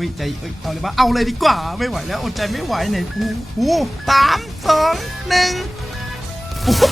อุ้ยใจเอ้ยเอาเลยปะเอาเลยดีกว่าไม่ไหวแล้วอดใจไม่ไหวไหนหูหูสามสองหนึ่งโอ้โห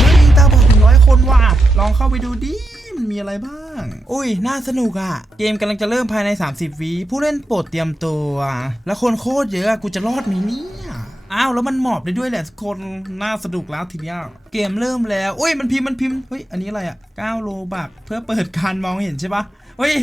เฮ้ยมีตาบอดถึงร้อยคนว่ะลองเข้าไปดูดิมันมีอะไรบ้าง อุ้ย น่าสนุกอะ เกมกำลังจะเริ่มภายใน 30วิผู้เล่นโปรดเตรียมตัว แล้วคนโคตรเยอะอะกูจะรอดไหมเนี่ยอ้าวแล้วมันหมอบได้ด้วยแหละทุกคนน่าสนุกแล้วทีเนี้ยเกมเริ่มแล้ว อุ้ยมันพิมพ์มันพิมพ์เฮ้ยอันนี้อะไรอะ9โลบักเพื่อเปิดการมองเห็นใช่ปะเฮ้ย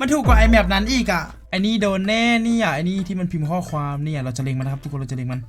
มันถูกกว่าไอแมปนั้นอีกอะไอนี่โดนแน่นี่อะไอนี่ที่มันพิมพ์ข้อความเนี่ยเราจะเล็งมันนะครับ ทุกคนเราจะเล็งมัน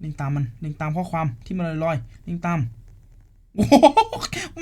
เล็งตามมันเล็งตามข้อความที่มันลอยๆเล็งตามโอ้โห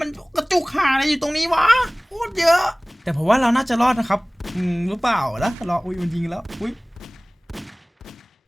มันกระจุกหาอะไรอยู่ตรงนี้วะโคตรเยอะ แต่ผมว่าเราน่าจะรอดนะครับ อืมหรือเปล่านะรออุ้ยมันยิงแล้วอุ้ย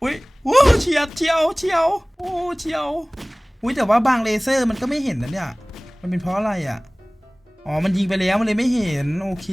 อุ้ยโอ้เฉียดเฉียวเฉียวโอ้เฉียวอุ้ยแต่ว่าบางเลเซอร์มันก็ไม่เห็นนะเนี่ย มันเป็นเพราะอะไรอะ อ๋อ มันยิงไปแล้ว มันเลยไม่เห็น โอเค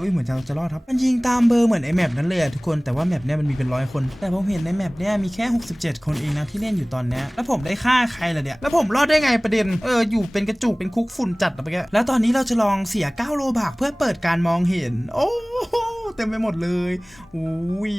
อุ้ย เหมือนจะจะรอดครับ มันยิงตามเบอร์เหมือนไอแมปนั้นเลยอะทุกคน แต่ว่าแมปเนี้ยมันมีเป็นร้อยคน แต่ผมเห็นในแมปเนี้ยมีแค่ 67 คนเองนะที่เล่นอยู่ตอนเนี้ย แล้วผมได้ฆ่าใครล่ะเนี่ย แล้วผมรอดได้ไงประเด็น เออ อยู่เป็นกระจุก เป็นคุกฝุ่นจัดอะไปแกแล้วตอนนี้เราจะลองเสีย 9 โลบากเพื่อเปิดการมองเห็น โอ้โหเต็มไปหมดเลย อุ้ย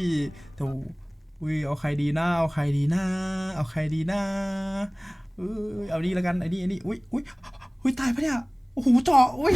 โถอุ้ย เอาใครดีนะเอาใครดีนะเอาใครดีนะเออเอานี่แล้วกันไอ้นี่ไอ้นี่อุ้ยอุ้ยอุ้ยตายปะเนี่ย โอ้โหเจาะอุ้ย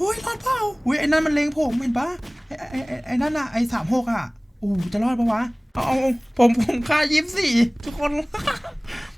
อุ้ยรอดเปล่าอุ้ยไอ้นั่นมันเลงผมเห็นปะไอ้ไอ้ไอ้ไอ้นั่นอะไอ้สามหกอะโอ้โหจะรอดปะวะเอาเอาผมผมฆ่ายี่สี่ทุกคน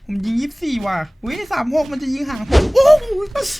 ผมยิงยี่สี่ว่ะอุ้ยสามหกมันจะยิงห่างผมโอ้โห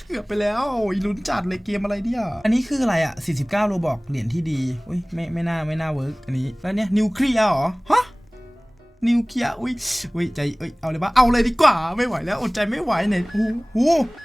เกือบไปแล้วโอ้ยลุ้นจัดเลยเกมอะไรเนี่ยอันนี้คืออะไรอะ49โลบอกเหรียญที่ดีอุ้ยไม่ไม่น่าไม่น่าเวิร์กอันนี้แล้วเนี่ยนิวเคลียร์เหรอฮะ นิวเคลียร์อุ้ยอุ้ยใจเอ้ยเอาเลยปะเอาเลยดีกว่าไม่ไหวแล้วอดใจไม่ไหวไหนโอ้โห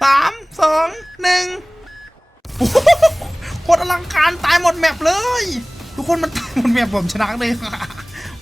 สามสองหนึ่งโอ้โหโคตรอลังการตายหมดแมปเลย ทุกคนมันตายหมดแมปผมชนะเลยค่ะ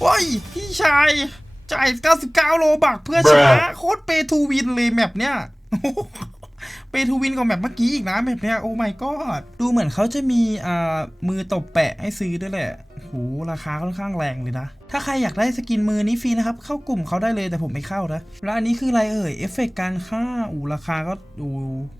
ว้ยพี่ชายจ่าย 99 โลบักเพื่อชนะโคตรเปทูวินเลยแมปเนี้ย เปทูวินกว่าแมปเมื่อกี้อีกนะแมปเนี้ยโอ้ my god ดูเหมือนเขาจะมีอ่ามือตบแปะให้ซื้อด้วยแหละโหราคาค่อนข้างแรงเลยนะ ถ้าใครอยากได้สกินมือนี้ฟรีนะครับ เข้ากลุ่มเขาได้เลยแต่ผมไม่เข้านะ แล้วอันนี้คืออะไรเอ่ยเอฟเฟกต์การฆ่าอูราคาก็ดู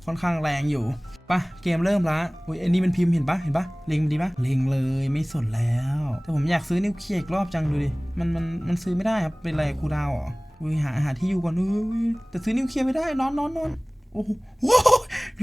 ค่อนข้างแรงอยู่ปะเกมเริ่มละอุ้ยอันนี้มันพิมพ์เห็นปะเห็นปะเล็งดีปะเล็งเลยไม่สนแล้ว แต่ผมอยากซื้อนิวเคลียร์อีกรอบจังดูดิมันมันมันซื้อไม่ได้ครับเป็นไรคูดาวน์เหรออุ้ยหาหาที่อยู่ก่อนอุ้ยแต่ซื้อนิวเคลียร์ไม่ได้นอนนอนนอน โอ้โห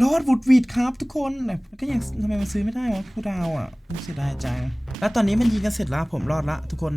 รอดวุดวีดครับทุกคนแต่ก็ยังทำไมมันซื้อไม่ได้วะผู้ดาวอะเสียดายจัง แล้วตอนนี้มันยิงกันเสร็จแล้วผมรอดละทุกคน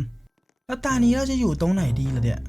แล้วตานี้เราจะอยู่ตรงไหนดีล่ะเนี่ย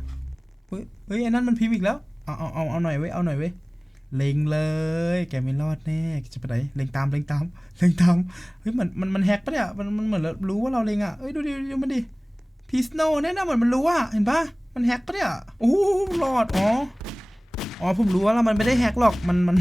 เฮ้ยเฮ้ยไอ้นั่นมันพิมพ์อีกแล้ว เอาเอาเอาเอาหน่อยเว้ยเอาหน่อยเว้ยเล็งเลย แกไม่รอดแน่จะไปไหนเล็งตามเล็งตามเล็งตามเฮ้ยมันมันมันแฮกปะเนี่ยมันมันเหมือนรู้ว่าเราเล็งอะเอ้ยดูดิดูมันดิพีสโนแน่นอนเหมือนมันรู้อะเห็นปะมันแฮกปะเนี่ยโอ้โหรอดอ๋อ อ๋อผมรู้ว่าแล้วมันไม่ได้แฮกหรอกมันมัน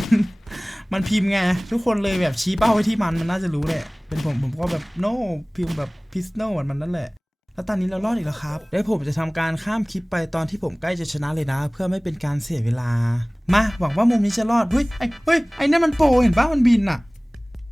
มันพิมพ์ไง ทุกคนเลยแบบชี้เป้าไว้ที่มันมันน่าจะรู้แหละเป็นผมผมก็แบบ no พิมพ์แบบพิสโนมันนั่นแหละแล้วตอนนี้เรารอดอีกแล้วครับเดี๋ยวผมจะทำการข้ามคลิปไปตอนที่ผมใกล้จะชนะเลยนะ เพื่อไม่เป็นการเสียเวลา มาหวังว่ามุมนี้จะรอดเฮ้ยไอ้เฮ้ยไอ้นั่นมันโปรเห็นปะมันบินอะ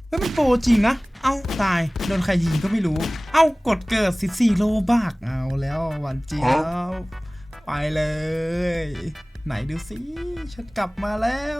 เฮ้ยมันโปรจริงนะ เอ้าตายโดนใครยิงก็ไม่รู้ เอ้ากดเกิด14โลบากเอาแล้วหวันเจียวไปเลย ไหนดูสิฉันกลับมาแล้ว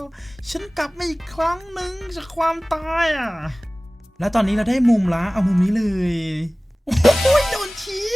ฉันกลับมาอีกครั้งหนึ่งจากความตายอะแล้วตอนนี้เราได้มุมละเอามุมนี้เลยโอ้ยโดนชี้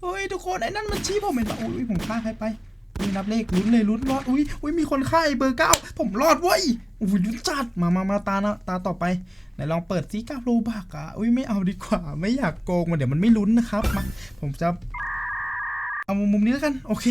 เฮ้ยทุกคนไอ้นั่นมันชี้ผมเห็นปะอุ้ยผมฆ่าใครไปอุ้ยนับเลขลุ้นเลยลุ้นรอดอุ้ยอุ้ยมีคนฆ่าไอ้เบอร์เก้าผมรอดเว้ยอุ้ยลุ้นจัดมามามาตานะตาต่อไปไหนลองเปิดซิก้าโลบักอะอุ้ยไม่เอาดีกว่า ไม่อยากโกงมันเดี๋ยวมันไม่ลุ้นนะครับมาผมจะเอามุมมุมนี้แล้วกัน โอเค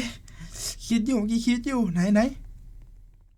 คิดอยู่เมื่อกี้คิดอยู่ไหนไหน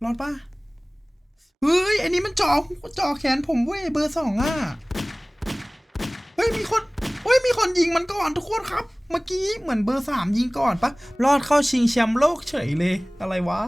รอดปะเฮ้ย อันนี้มันจ่อจ่อแขนผมเว้ยเบอร์สองอะ เฮ้ย มีคนเฮ้ย มีคนยิงมันก่อนทุกคนครับ เมื่อกี้เหมือนเบอร์สามยิงก่อนปะรอดเข้าชิงแชมป์โลกเฉยเลย อะไรวะ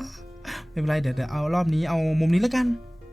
ไม่เป็นไร เดี๋ยวเดี๋ยวเอารอบนี้เอามุมนี้แล้วกัน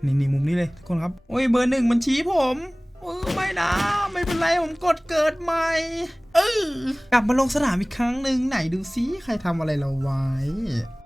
นี่นี่มุมนี้เลยทุกคนครับ โอ้ย เบอร์หนึ่งมันชี้ผม เออไม่นะ ไม่เป็นไรผมกดเกิดใหม่เออกลับมาลงสนามอีกครั้งหนึ่งไหนดูซิใครทำอะไรเราไว้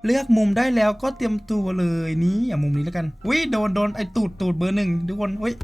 เลือกมุมได้แล้วก็เตรียมตัวเลยนี่อะมุมนี้แล้วกันอุ้ยโดนโดนไอตูดตูดเบอร์หนึ่งทุกคนเฮ้ย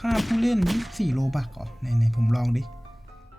ค่าผู้เล่น 24 โลบักเหรอไหนไหนผมลองดิ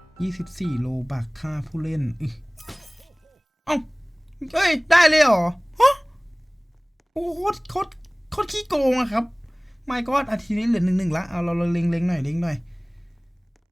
24 โลบักค่าผู้เล่นเอ้าเอ้ยได้เลยเหรอฮะโคตรโคตรโคตรขี้โกงอะครับ ไม่ก็อาทีนี้เหลือหนึ่งหนึ่งละเอาเราเราเล็งเล็งหน่อยเล็งหน่อย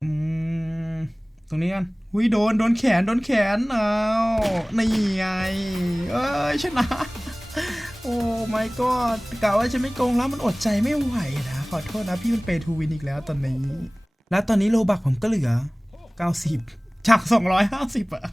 อืมตรงนี้กันหุยโดนโดนแขนโดนแขนเอาวนี่ไงเอ้ยชนะโอ้ my god กะว่าจะไม่โกงแล้วมันอดใจไม่ไหวนะขอโทษนะพี่มันเปทูวินอีกแล้วตอนนี้ แล้วตอนนี้โลบักผมก็เหลือ 90 จาก 250อะ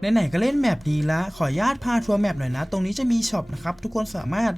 ไหนๆก็เล่นแมปดีแล้วขออนุญาตพาทัวร์แมปหน่อยนะ ตรงนี้จะมีช็อปนะครับ ทุกคนสามารถ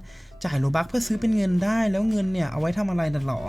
จ่ายโลบักเพื่อซื้อเป็นเงินได้ แล้วเงินเนี่ยเอาไว้ทำอะไรนั่นหรอ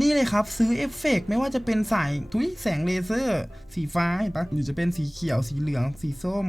นี่เลยครับ ซื้อเอฟเฟกต์ไม่ว่าจะเป็นสายทุยแสงเลเซอร์ สีฟ้าเห็นปะหรือจะเป็นสีเขียวสีเหลืองสีส้ม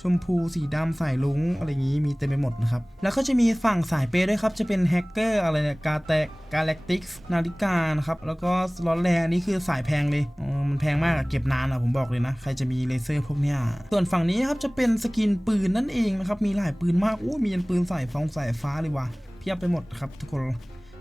ชมพูสีดำสายลุงอะไรอย่างนี้มีเต็มไปหมดนะครับ แล้วก็จะมีฝั่งสายเปย์ด้วยครับ จะเป็นแฮกเกอร์อะไรเนี่ยกาแตกกาแล็กติกสนาฬิกานะครับ แล้วก็ร้อนแรงนนี้คือสายแพงเลยอ๋อมันแพงมากอะเก็บนานอะผมบอกเลยนะ ใครจะมีเลเซอร์พวกเนี้ยส่วนฝั่งนี้ครับจะเป็นสกินปืนนั่นเองนะครับมีหลายปืนมากอู้มียันปืนสายฟองสายฟ้าเลยว่ะเพียบไปหมดครับทุกคน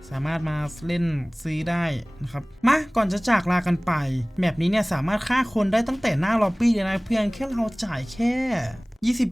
สามารถมาเล่นซื้อได้นะครับ มาก่อนจะจากลากันไปแมปนี้เนี่ยสามารถฆ่าคนได้ตั้งแต่หน้าล็อบบี้เลยนะเพียงแค่เราจ่ายแค่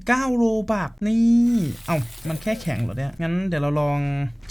29 โลบาทนี่ เอ้ามันแค่แข็งเหรอเนี่ย งั้นเดี๋ยวเราลอง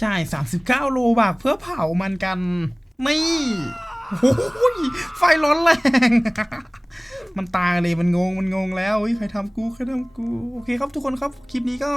จ่าย 39 โลบาทเพื่อเผามันกัน นี่ โอ้ยไฟร้อนแรง มันตายเลยมันงงมันงงแล้วใครทำกูใครทำกูโอเคครับทุกคนครับคลิปนี้ก็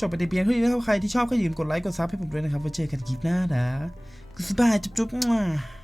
จบไปแต่เพียงเท่านี้นะครับใครที่ชอบก็อย่าลืมกดไลค์กดซับให้ผมด้วยนะครับไว้เจอกันคลิปหน้านะสบายจุ๊บๆ